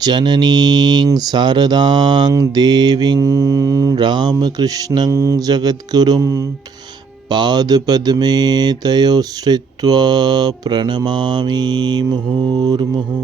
जननीं शारदां देवीं रामकृष्णं जगद्गुरुं पादपद्मे तयोश्रित्वा প্রণমামি মুহুর্মুহু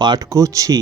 পাঠ করছি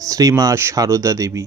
শ্রীমা সারদা দেবী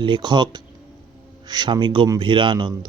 লেখক স্বামী গম্ভীরানন্দ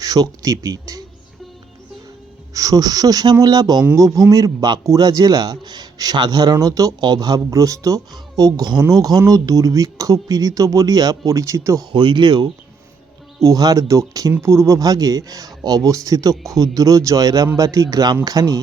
শক্তিপীঠ শস্য শ্যামলা বঙ্গভূমির বাঁকুড়া জেলা সাধারণত অভাবগ্রস্ত ও ঘন ঘন দুর্ভিক্ষ পীড়িত বলিয়া পরিচিত হইলেও উহার দক্ষিণ পূর্ব ভাগে অবস্থিত ক্ষুদ্র জয়রামবাটি গ্রামখানি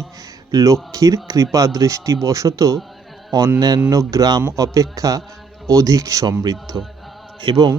লক্ষ্মীর কৃপাদৃষ্টিবশত অন্যান্য গ্রাম অপেক্ষা অধিক সমৃদ্ধ এবং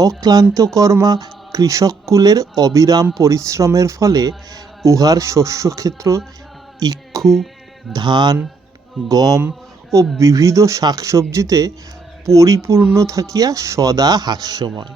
অক্লান্তকর্মা কৃষককুলের অবিরাম পরিশ্রমের ফলে উহার শস্যক্ষেত্র ইক্ষু, ধান, গম ও বিবিধ শাকসবজিতে পরিপূর্ণ থাকিয়া সদা হাস্যময়।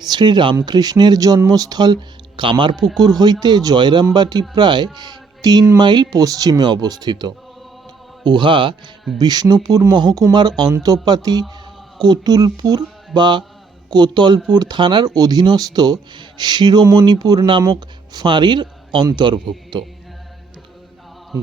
শ্রীরামকৃষ্ণের জন্মস্থল কামারপুকুর হইতে জয়রামবাটি প্রায় তিন মাইল পশ্চিমে অবস্থিত। উহা বিষ্ণুপুর মহকুমার অন্তপাতি কতুলপুর বা কোতলপুর থানার অধীনস্থ শিরোমণিপুর নামক ফাঁড়ির অন্তর্ভুক্ত।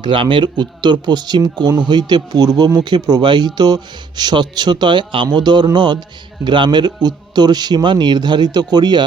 গ্রামের উত্তর পশ্চিম কোণ হইতে পূর্বমুখে প্রবাহিত স্বচ্ছতায় আমোদর নদ গ্রামের উত্তর সীমা নির্ধারিত করিয়া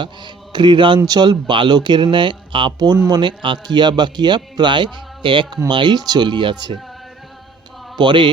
ক্রীড়াঞ্চল বালকের ন্যায় আপন মনে আঁকিয়া বাঁকিয়া প্রায় এক মাইল চলিয়াছে। পরে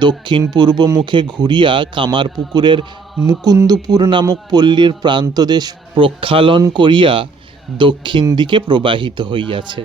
দক্ষিণ পূর্ব মুখে ঘুরিয়া কামারপুকুরের মুকুন্দপুর নামক পল্লীর প্রান্তদেশ প্রক্ষালন করিয়া দক্ষিণ দিকে প্রবাহিত হইয়াছে।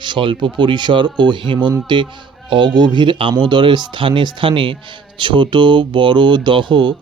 স্বল্প পরিসর ও হেমন্তে অগভীর আমোদরের স্থানে স্থানে ছোট, বড় দহ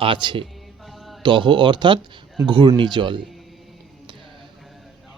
আছে। দহ অর্থাৎ ঘূর্ণিজল।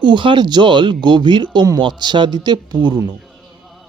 উহার জল গভীর ও মৎস্যাদিতে পূর্ণ।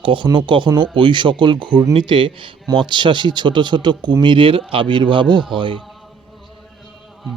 কখনো কখনো ওই সকল ঘূর্ণিতে মৎস্যাসী ছোট ছোট কুমিরের আবির্ভাবও হয়।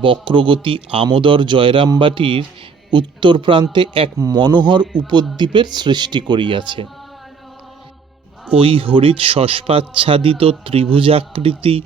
বক্রগতি আমোদর জয়রামবাটির উত্তর প্রান্তে এক মনোহর উপদ্বীপের সৃষ্টি করিয়াছে। ওই হরিৎ শস্পাচ্ছাদিত ত্রিভুজাকৃতি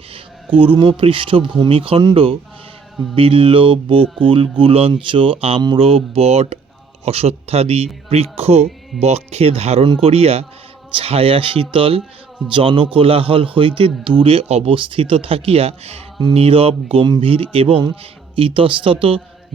কূর্মপৃষ্ঠ ভূমিখণ্ড বিল্ল, বকুল, গুলঞ্চ, আম্র, বট, অশ্বত্থাদি বৃক্ষ বক্ষে ধারণ করিয়া ছায়া শীতল জনকোলাহল হইতে দূরে অবস্থিত থাকিয়া নীরব, গম্ভীর এবং ইতস্তত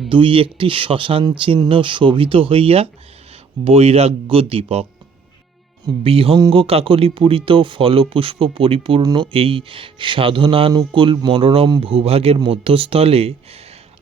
দুই একটি শ্মশান চিহ্ন শোভিত হইয়া বৈরাগ্য দীপক বিহঙ্গ কাকলি পূরিত ফলপুষ্প পরিপূর্ণ এই সাধনানুকূল মনোরম ভূভাগের মধ্যস্থলে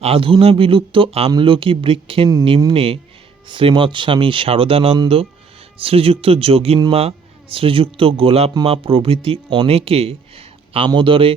আধুনা বিলুপ্ত আমলকি বৃক্ষের নিম্নে শ্রীমৎ স্বামী শারদানন্দ, শ্রীযুক্ত যোগিনমা শ্রীযুক্ত গোলাপমা প্রভৃতি অনেকে আমোদরে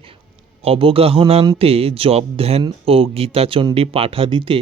অবগাহনান্তে জপ ধ্যান ও গীতাচণ্ডী পাঠা দিতে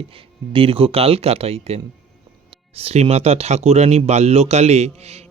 দীর্ঘকাল কাটাইতেন। শ্রীমাতা ঠাকুরানী বাল্যকালে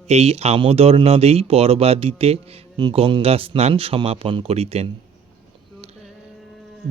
এই আমোদর নদেই পর্বাদিতে গঙ্গা স্নান সমাপন করিতেন।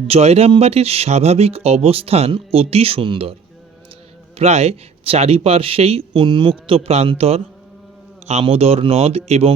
জয়রামবাটির স্বাভাবিক অবস্থান অতি সুন্দর। প্রায় চারিপার্শ্বেই উন্মুক্ত প্রান্তর আমোদর নদ এবং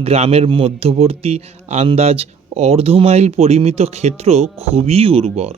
গ্রামের মধ্যবর্তী আন্দাজ অর্ধ মাইল পরিমিত ক্ষেত্র খুবই উর্বর।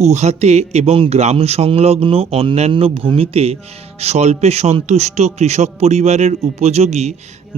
উহাতে এবং গ্রাম সংলগ্ন অন্যান্য ভূমিতে স্বল্পে সন্তুষ্ট কৃষক পরিবারের উপযোগী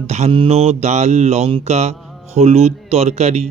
ধান্য ডাল লঙ্কা, হলুদ, তরকারি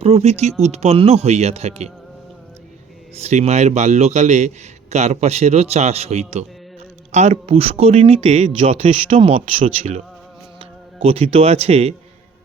প্রভৃতি উৎপন্ন হইয়া থাকে। শ্রীমায়ের বাল্যকালে কার্পাসেরও চাষ হইত। আর পুষ্করিণীতে যথেষ্ট মৎস্য ছিল। কথিত আছে,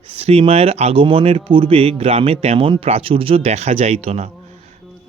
শ্রীমায়ের আগমনের পূর্বে গ্রামে তেমন প্রাচুর্য দেখা যাইত না।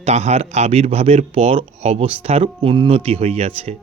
তাহার আবির্ভাবের পর অবস্থার উন্নতি হইয়াছে।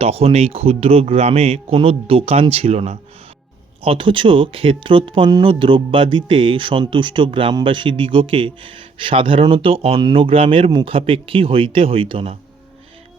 তখন এই ক্ষুদ্র গ্রামে কোনো দোকান ছিল না। অথচ ক্ষেত্রোৎপন্ন দ্রব্যাদিতে সন্তুষ্ট গ্রামবাসীদিগকে সাধারণত অন্য গ্রামের মুখাপেক্ষী হইতে হইত না।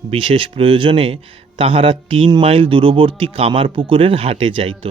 বিশেষ প্রয়োজনে তাহারা তিন মাইল দূরবর্তী কামারপুকুরের হাটে যাইত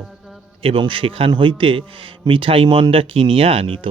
এবং সেখান হইতে মিঠাই মন্ডা কিনিয়া আনিত।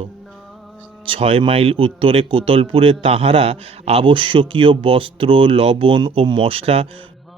ছয় মাইল উত্তরে কোতলপুরে তাহারা আবশ্যকীয় বস্ত্র, লবণ ও মশলা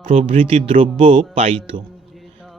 প্রভৃতি দ্রব্য পাইত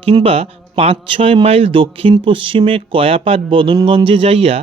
কিংবা পাঁচ ছয় মাইল দক্ষিণ পশ্চিমে কয়াপাট বদনগঞ্জে যাইয়া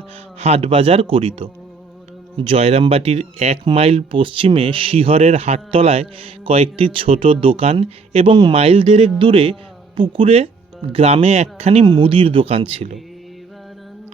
হাটবাজার করিত। জয়রামবাটির এক মাইল পশ্চিমে শিহরের হাটতলায় কয়েকটি ছোট দোকান এবং মাইল দেড়েক দূরে পুকুরে গ্রামে একখানি মুদির দোকান ছিল।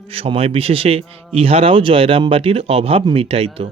সময় বিশেষে ইহারাও জয়রামবাটির অভাব মিটাইত।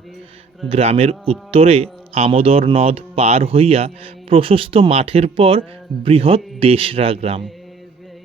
গ্রামের উত্তরে আমোদর নদ পার হইয়া প্রশস্ত মাঠের পর বৃহৎ দেশরা গ্রাম।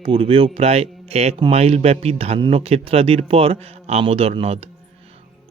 পূর্বেও প্রায় এক মাইল ব্যাপী ধান্যক্ষেত্রাদির পর আমোদর নদ।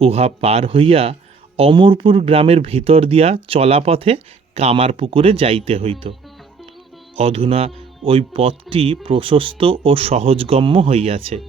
উহা পার হইয়া অমরপুর গ্রামের ভিতর দিয়া চলাপথে কামার পুকুরে যাইতে হইত। অধুনা ওই পথটি প্রশস্ত ও সহজগম্য হইয়াছে।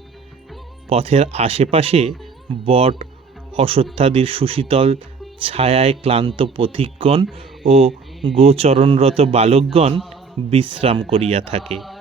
পথের আশেপাশে বট, অশ্বত্থাদির সুশীতল, ছায়ায় ক্লান্ত পথিকগণ ও গোচরণরত বালকগণ বিশ্রাম করিয়া থাকে।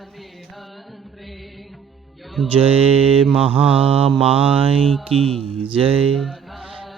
जय महामाई की जय।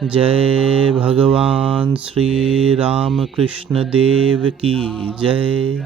जय भगवान श्री राम कृष्ण देव की जय।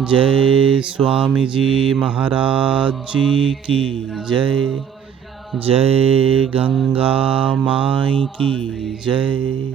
जय स्वामी जी महाराज जी की जय। जय गंगा माई की जय।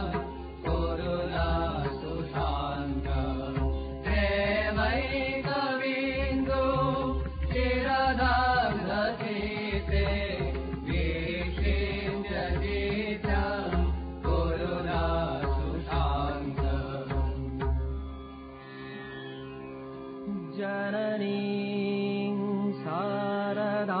शारदां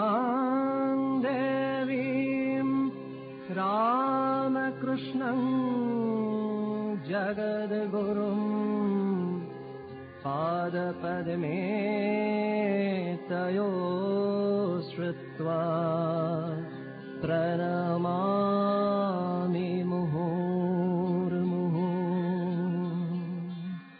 देवीं रामकृष्णं जगद्गुरुं पादपद्मे तयो श्रुत्वा